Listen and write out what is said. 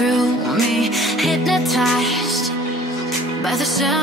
Through me Hypnotized by the sounds